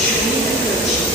全力的去